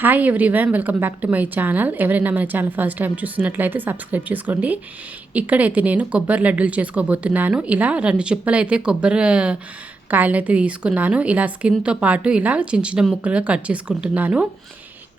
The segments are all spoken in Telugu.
Hi everyone welcome back to my channel ఎవరైనా మన ఛానల్ ఫస్ట్ టైం చూస్తున్నట్లయితే సబ్స్క్రైబ్ చేసుకోండి. ఇక్కడైతే నేను కొబ్బరి లడ్డూలు చేసుకోబోతున్నాను. ఇలా రెండు చిప్పలు అయితే కొబ్బరి కాయలు అయితే తీసుకున్నాను. ఇలా స్కిన్తో పాటు ఇలా చిన్న చిన్న ముక్కలుగా కట్ చేసుకుంటున్నాను.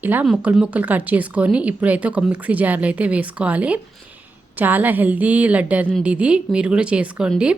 ఇలా ముక్కలు ముక్కలు కట్ చేసుకొని ఇప్పుడైతే ఒక మిక్సీ జార్లో అయితే వేసుకోవాలి. చాలా హెల్దీ లడ్డు అండి ఇది. మీరు కూడా చేసుకోండి.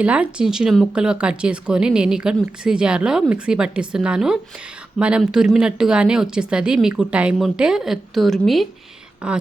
ఇలా చిన్న చిన్న ముక్కలుగా కట్ చేసుకొని నేను ఇక్కడ మిక్సీ జార్లో మిక్సీ పట్టిస్తున్నాను. మనం తురిమినట్టుగానే వచ్చేస్తుంది. మీకు టైం ఉంటే తురిమి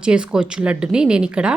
చేసుకోవచ్చు లడ్డుని. నేను ఇక్కడ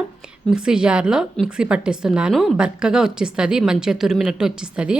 మిక్సీ జార్లో మిక్సీ పట్టిస్తున్నాను. బర్కగా వచ్చేస్తుంది. మంచిగా తురిమినట్టు వచ్చేస్తుంది.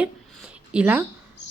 ఇలా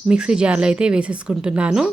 మిక్సీ జార్లో అయితే వేసేసుకుంటున్నాను.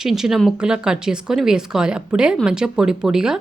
చిన్న చిన్న ముక్కలు కట్ చేసుకొని వేసుకోవాలి. అప్పుడే మంచిగా పొడి పొడిగా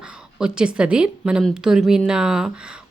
వచ్చేస్తుంది. మనం తురిమిన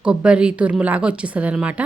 కొబ్బరి తురుములాగా వచ్చేస్తుంది అనమాట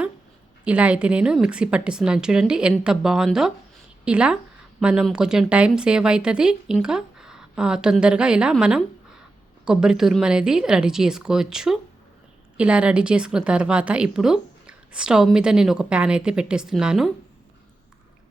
ఇలా అయితే నేను మిక్సీ పట్టిస్తున్నాను. చూడండి ఎంత బాగుందో. ఇలా మనం కొంచెం టైం సేవ్ అవుతుంది ఇంకా తొందరగా ఇలా మనం కొబ్బరి తురుము అనేది రెడీ చేసుకోవచ్చు. ఇలా రెడీ చేసుకున్న తర్వాత ఇప్పుడు స్టవ్ మీద నేను ఒక ప్యాన్ అయితే పెట్టేస్తున్నాను.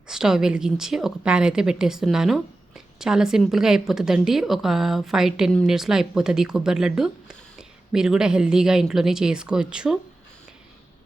స్టవ్ వెలిగించి ఒక ప్యాన్ అయితే పెట్టేస్తున్నాను. చాలా సింపుల్గా అయిపోతుందండి. ఒక ఫైవ్ టెన్ మినిట్స్లో అయిపోతుంది కొబ్బరి లడ్డు. మీరు కూడా హెల్తీగా ఇంట్లోనే చేసుకోవచ్చు.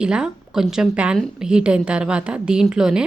ఇలా కొంచెం ప్యాన్ హీట్ అయిన తర్వాత దీంట్లోనే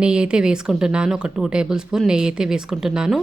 నెయ్యి అయితే వేసుకుంటున్నాను. ఒక టూ టేబుల్ స్పూన్ నెయ్యి అయితే వేసుకుంటున్నాను.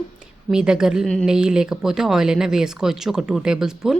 మీ దగ్గర నెయ్యి లేకపోతే ఆయిల్ అయినా వేసుకోవచ్చు. ఒక టూ టేబుల్ స్పూన్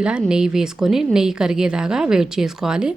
ఇలా నెయ్యి వేసుకొని నెయ్యి కరిగేదాకా వేట్ చేసుకోవాలి.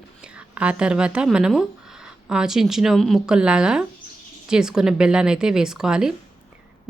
ఆ తర్వాత మనము చిన్న చిన్న ముక్కల్లాగా చేసుకున్న బెల్లాన్ని అయితే వేసుకోవాలి.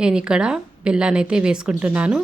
నేను ఇక్కడ బెల్లాన్ని అయితే వేసుకుంటున్నాను.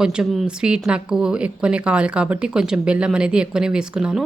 కొంచెం స్వీట్ నాకు ఎక్కువనే కావాలి కాబట్టి కొంచెం బెల్లం అనేది ఎక్కువనే వేసుకున్నాను.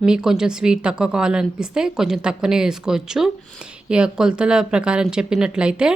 మీకు కొంచెం స్వీట్ తక్కువ కావాలనిపిస్తే కొంచెం తక్కువనే వేసుకోవచ్చు. ఇక కొలతల ప్రకారం చెప్పినట్లయితే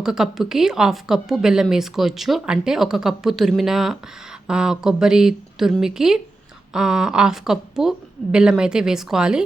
ఒక కప్పుకి హాఫ్ కప్పు బెల్లం వేసుకోవచ్చు. అంటే ఒక కప్పు తురిమిన కొబ్బరి తురిమికి హాఫ్ కప్పు బెల్లం అయితే వేసుకోవాలి.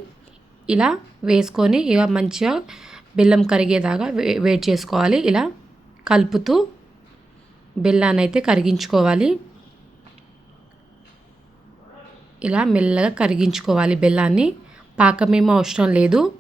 ఇలా వేసుకొని ఇక మంచిగా బెల్లం కరిగేదాకా వేట్ చేసుకోవాలి. ఇలా కలుపుతూ బెల్లాన్ని అయితే కరిగించుకోవాలి. ఇలా మెల్లగా కరిగించుకోవాలి బెల్లాన్ని. పాకమేమో అవసరం లేదు.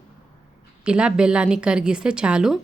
ఇలా బెల్లాన్ని కరిగిస్తే చాలు.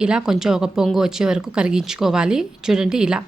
ఇలా కొంచెం ఒక పొంగు వచ్చే వరకు కరిగించుకోవాలి. చూడండి ఇలా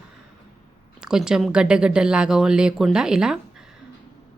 కొంచెం గడ్డగడ్డలాగా లేకుండా ఇలా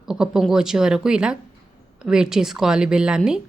ఒక పొంగు వచ్చే వరకు ఇలా వెయిట్ చేసుకోవాలి బెల్లాన్ని.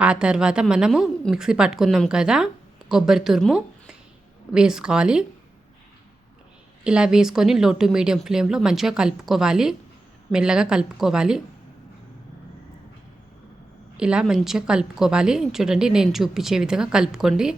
ఆ తర్వాత మనము మిక్సీ పట్టుకున్నాం కదా కొబ్బరి తురుము వేసుకోవాలి. ఇలా వేసుకొని లో టు మీడియం ఫ్లేమ్లో మంచిగా కలుపుకోవాలి. మెల్లగా కలుపుకోవాలి. ఇలా మంచిగా కలుపుకోవాలి. చూడండి నేను చూపించే విధంగా కలుపుకోండి.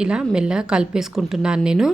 ఇలా మెల్లగా కలిపేసుకుంటున్నాను నేను.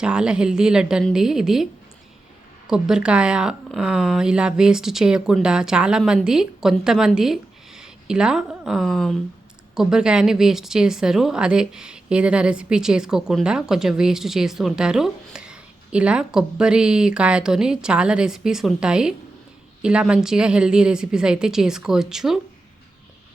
చాలా హెల్దీ లడ్డు అండి ఇది. కొబ్బరికాయ ఇలా వేస్ట్ చేయకుండా చాలామంది కొంతమంది ఇలా కొబ్బరికాయని వేస్ట్ చేస్తారు. అదే ఏదైనా రెసిపీ చేసుకోకుండా కొంచెం వేస్ట్ చేస్తూ ఉంటారు. ఇలా కొబ్బరికాయతోని చాలా రెసిపీస్ ఉంటాయి. ఇలా మంచిగా హెల్దీ రెసిపీస్ అయితే చేసుకోవచ్చు.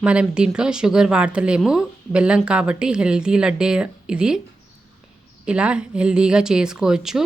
మనం దీంట్లో షుగర్ వాడతలేము. బెల్లం కాబట్టి హెల్దీ లడ్డే ఇది. ఇలా హెల్దీగా చేసుకోవచ్చు.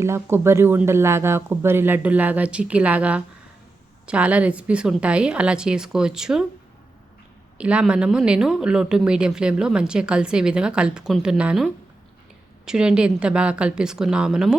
ఇలా కొబ్బరి ఉండల్లాగా కొబ్బరి లడ్డులాగా చిక్కిలాగా చాలా రెసిపీస్ ఉంటాయి. అలా చేసుకోవచ్చు. ఇలా మనము నేను లో టు మీడియం ఫ్లేమ్లో మంచిగా కలిసే విధంగా కలుపుకుంటున్నాను. చూడండి ఎంత బాగా కలిపేసుకున్నామో మనము.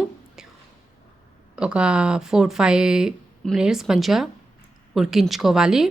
ఒక ఫోర్ ఫైవ్ మినిట్స్ మంచిగా ఉడికించుకోవాలి.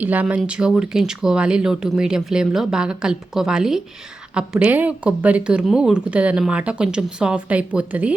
ఇలా మంచిగా ఉడికించుకోవాలి లో టు మీడియం ఫ్లేమ్లో బాగా కలుపుకోవాలి. అప్పుడే కొబ్బరి తురుము ఉడుకుతుంది అన్నమాట కొంచెం సాఫ్ట్ అయిపోతుంది.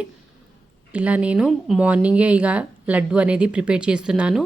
ఇలా నేను మార్నింగే ఇక లడ్డు అనేది ప్రిపేర్ చేస్తున్నాను.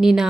నేను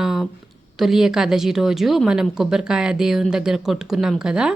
తొలి ఏకాదశి రోజు మనం కొబ్బరికాయ దేవుని దగ్గర కొట్టుకున్నాం కదా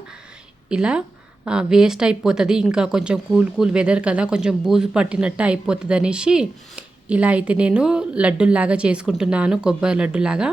ఇలా వేస్ట్ అయిపోతుంది ఇంకా కొంచెం కూల్ కూల్ వెదర్ కదా కొంచెం బూజు పట్టినట్టు అయిపోతుంది అనేసి ఇలా అయితే నేను లడ్డుల్లాగా చేసుకుంటున్నాను కొబ్బరి లడ్డులాగా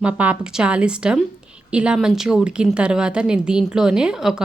మా పాపకి చాలా ఇష్టం. ఇలా మంచిగా ఉడికిన తర్వాత నేను దీంట్లోనే ఒక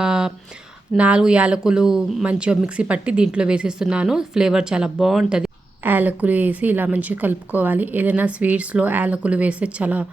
నాలుగు యాలకులు మంచిగా మిక్సీ పట్టి దీంట్లో వేసేస్తున్నాను. ఫ్లేవర్ చాలా బాగుంటుంది. యాలకులు వేసి ఇలా మంచిగా కలుపుకోవాలి. ఏదైనా స్వీట్స్లో యాలకులు వేస్తే చాలా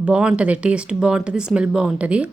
బాగుంటుంది టేస్ట్ బాగుంటుంది స్మెల్ బాగుంటుంది.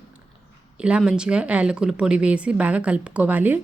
ఇలా మంచిగా యాలకుల పొడి వేసి బాగా కలుపుకోవాలి.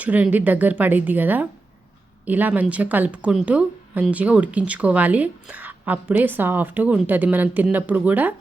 చూడండి దగ్గర పడిద్ది కదా. ఇలా మంచిగా కలుపుకుంటూ మంచిగా ఉడికించుకోవాలి. అప్పుడే సాఫ్ట్గా ఉంటుంది. మనం తిన్నప్పుడు కూడా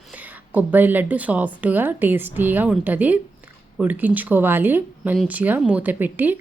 కొబ్బరి లడ్డు సాఫ్ట్గా టేస్టీగా ఉంటుంది. ఉడికించుకోవాలి. మంచిగా మూత పెట్టి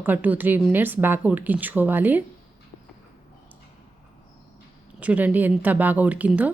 ఒక టూ త్రీ మినిట్స్ బాగా ఉడికించుకోవాలి. చూడండి ఎంత బాగా ఉడికిందో.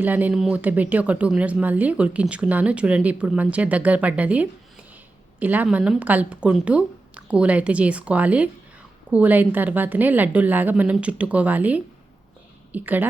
ఇలా నేను మూత పెట్టి ఒక టూ మినిట్స్ మళ్ళీ ఉడికించుకున్నాను. చూడండి ఇప్పుడు మంచిగా దగ్గర పడ్డది. ఇలా మనం కలుపుకుంటూ కూల్ అయితే చేసుకోవాలి. కూల్ అయిన తర్వాతనే లడ్డూల్లాగా మనం చుట్టుకోవాలి. ఇక్కడ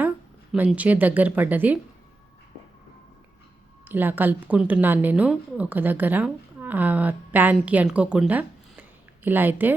మంచిగా దగ్గర పడ్డది. ఇలా కలుపుకుంటున్నాను నేను ఒక దగ్గర. ప్యాన్కి అనుకోకుండా ఇలా అయితే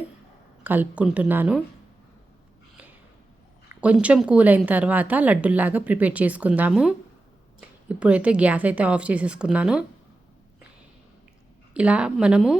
కలుపుకుంటున్నాను. కొంచెం కూల్ అయిన తర్వాత లడ్డుల్లాగా ప్రిపేర్ చేసుకుందాము. ఇప్పుడైతే గ్యాస్ అయితే ఆఫ్ చేసేసుకున్నాను. ఇలా మనము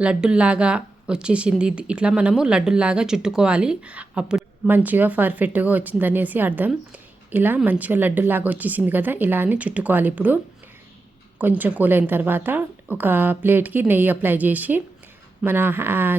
లడ్డుల్లాగా వచ్చేసింది. ఇట్లా మనము లడ్డుల్లాగా చుట్టుకోవాలి. అప్పుడు మంచిగా పర్ఫెక్ట్గా వచ్చిందనేసి అర్థం. ఇలా మంచిగా లడ్డులాగా వచ్చేసింది కదా ఇలా అని చుట్టుకోవాలి ఇప్పుడు. కొంచెం కూల్ అయిన తర్వాత ఒక ప్లేట్కి నెయ్యి అప్లై చేసి మన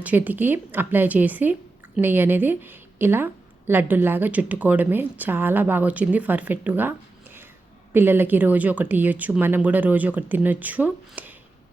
చేతికి అప్లై చేసి నెయ్యి అనేది ఇలా లడ్డుల్లాగా చుట్టుకోవడమే. చాలా బాగా వచ్చింది పర్ఫెక్ట్గా. పిల్లలకి రోజు ఒకటి ఇవ్వచ్చు మనం కూడా రోజు ఒకటి తినొచ్చు.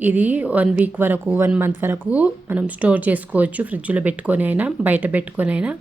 ఇది వన్ వీక్ వరకు వన్ మంత్ వరకు మనం స్టోర్ చేసుకోవచ్చు ఫ్రిడ్జ్లో పెట్టుకొని అయినా బయట పెట్టుకొని అయినా.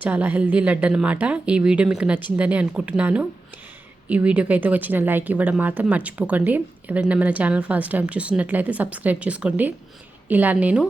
చాలా హెల్దీ లడ్డు అనమాట ఈ వీడియో మీకు నచ్చిందని అనుకుంటున్నాను. ఈ వీడియోకి అయితే వచ్చిన లైక్ ఇవ్వడం మాత్రం మర్చిపోకండి. ఎవరైనా మన ఛానల్ ఫస్ట్ టైం చూస్తున్నట్లయితే సబ్స్క్రైబ్ చేసుకోండి. ఇలా నేను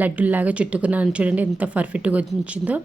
లడ్డుల్లాగా చుట్టుకున్నాను చూడండి ఎంత పర్ఫెక్ట్గా వచ్చిందో.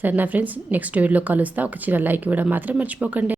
సరే నా ఫ్రెండ్స్ నెక్స్ట్ వీడియోలో కలుస్తా. ఒక చిన్న లైక్ ఇవ్వడం మాత్రం మర్చిపోకండి.